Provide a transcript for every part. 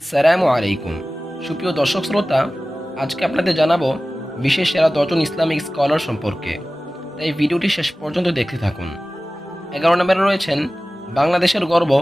সালামু আলাইকুম। সুপ্রিয় দর্শক শ্রোতা, আজকে আপনাদের জানাব বিশেষ সেরা দশজন ইসলামিক স্কলার সম্পর্কে। তাই ভিডিওটি শেষ পর্যন্ত দেখতে থাকুন। এগারো নম্বরে রয়েছেন বাংলাদেশের গর্ব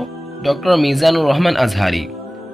ডক্টর মিজানুর রহমান আজহারি।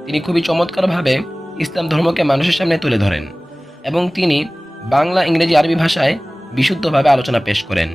তিনি খুবই চমৎকারভাবে ইসলাম ধর্মকে মানুষের সামনে তুলে ধরেন এবং তিনি বাংলা, ইংরেজি, আরবি ভাষায় বিশুদ্ধভাবে আলোচনা পেশ করেন।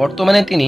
বর্তমানে তিনি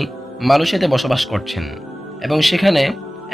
মালয়েশিয়াতে বসবাস করছেন এবং সেখানে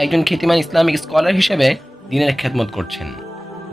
একজন খ্যাতিমান ইসলামিক স্কলার হিসেবে দিনের খেদমত করছেন।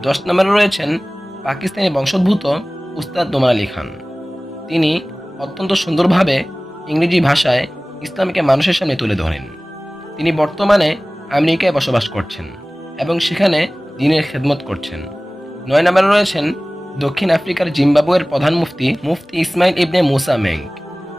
দশ নম্বরে রয়েছেন পাকিস্তানি বংশোদ্ভূত উস্তাদ নোমান আলী খান। তিনি অত্যন্ত সুন্দরভাবে ইংরেজি ভাষায় ইসলামকে মানুষের সামনে তুলে ধরেন। তিনি বর্তমানে আমেরিকায় বসবাস করছেন এবং সেখানে দিনের খেদমত করছেন। নয় নম্বরে রয়েছেন দক্ষিণ আফ্রিকার জিম্বাবুয়ের প্রধান মুফতি মুফতি ইসমাইল ইবনে মুসা মেঙ্ক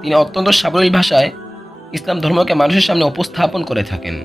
তিনি অত্যন্ত সাবলীল ভাষায় ইসলাম ধর্মকে মানুষের সামনে উপস্থাপন করে থাকেন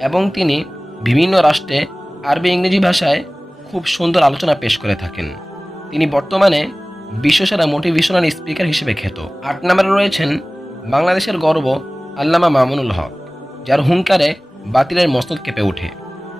এবং তিনি বিভিন্ন রাষ্ট্রে আরবি ইংরেজি ভাষায় খুব সুন্দর আলোচনা পেশ করে থাকেন। তিনি বর্তমানে বিশ্বসেরা মোটিভেশনাল স্পিকার হিসেবে খ্যাত। আট নম্বরে রয়েছেন বাংলাদেশের গর্ব আল্লামা মামুনুল হক, যার হুঙ্কারে বাতিলের মস্তক কেঁপে ওঠে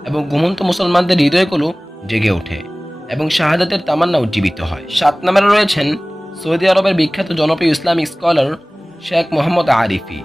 এবং ঘুমন্ত মুসলমানদের হৃদয়গুলো জেগে ওঠে এবং শাহাদাতের তামান্না উজ্জীবিত হয়। সাত নম্বরে রয়েছেন সৌদি আরবের বিখ্যাত জনপ্রিয় Islamic scholar Sheikh Mohammad Arifi.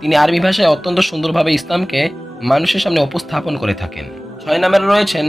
তিনি আরবি ভাষায় অত্যন্ত সুন্দরভাবে ইসলামকে মানুষের সামনে উপস্থাপন করে থাকেন। ছয় নম্বরে রয়েছেন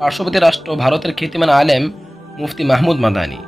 পার্শ্ববর্তী রাষ্ট্র ভারতের খ্যাতিমান আলেম মুফতি মাহমুদ মাদানি।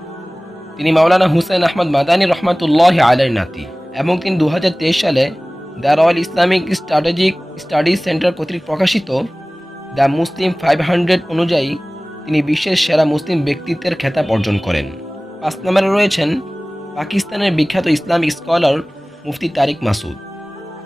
তিনি মাওলানা হুসেন আহমদ মাদানি রহমাতুল্লাহ আলের নাতি এবং তিনি দু হাজার তেইশ সালে the royal Islamic strategic studies centre কর্তৃক প্রকাশিত দ্য মুসলিম ফাইভ হান্ড্রেড অনুযায়ী তিনি বিশ্বের সেরা মুসলিম ব্যক্তিত্বের খেতাব অর্জন করেন। পাঁচ নম্বরে রয়েছেন পাকিস্তানের বিখ্যাত ইসলামিক স্কলার মুফতি তারিক মাসুদ।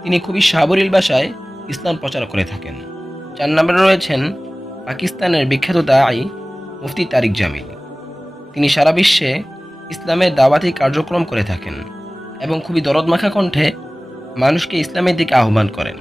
তিনি খুবই সাবলীল ভাষায় ইসলাম প্রচার করে থাকেন। চার নম্বরে রয়েছেন পাকিস্তানের বিখ্যাত দায়ী মুফতি তারিক জামিল। তিনি সারা বিশ্বে ইসলামের দাওয়াতি কার্যক্রম করে থাকেন এবং খুবই দরদমাখা কণ্ঠে মানুষকে ইসলামের দিকে আহ্বান করেন।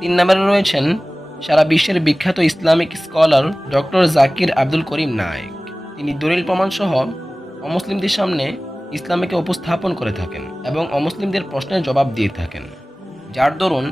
তিন নম্বরে রয়েছেন সারা বিশ্বের বিখ্যাত Islamic scholar doctor Zakir Abdul Karim Naik. তিনি দলিল প্রমাণ সহ অমুসলিমদের সামনে ইসলামকে উপস্থাপন করে থাকেন এবং অমুসলিমদের প্রশ্নের জবাব দিয়ে থাকেন। যার দরুন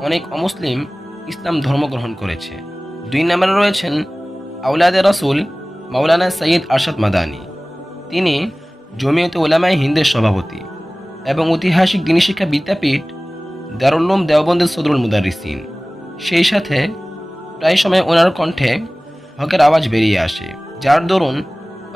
অনেক অমুসলিম ইসলাম ধর্ম গ্রহণ করেছে। দুই নম্বরে রয়েছেন আউলাদে রসুল মাওলানা সৈয়দ আরশাদ মাদানি। তিনি জমিয়তে ওলামায় হিন্দের সভাপতি এবং ঐতিহাসিক দিনী শিক্ষা বিদ্যাপীঠ দারুল্লুম দেওবন্দের সদরুল মুদারিসিন সেই সাথে প্রায় সময় ওনার কণ্ঠে হকের আওয়াজ বেরিয়ে আসে, যার দরুন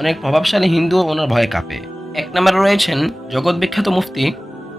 অনেক প্রভাবশালী হিন্দু ওনার ভয়ে কাঁপে। এক নম্বরে রয়েছেন জগৎ বিখ্যাত মুফতি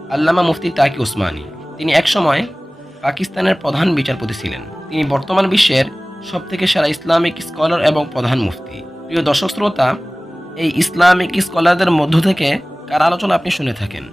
আল্লামা মুফতি তাকি উসমানী। তিনি একসময় পাকিস্তানের প্রধান বিচারপতি ছিলেন। তিনি বর্তমান বিশ্বের সবথেকে সেরা ইসলামিক স্কলার এবং প্রধান মুফতি। প্রিয় দর্শক শ্রোতা, এই ইসলামিক স্কলারদের মধ্য থেকে কার আলোচনা আপনি শুনে থাকেন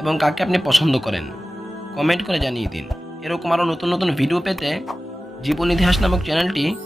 এবং কাকে আপনি পছন্দ করেন? কমেন্ট করে জানিয়ে দিন। এরকম আরও নতুন নতুন ভিডিও পেতে জীবন ইতিহাস নামক চ্যানেলটি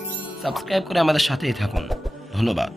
সাবস্ক্রাইব করে আমাদের সাথেই থাকুন। ধন্যবাদ।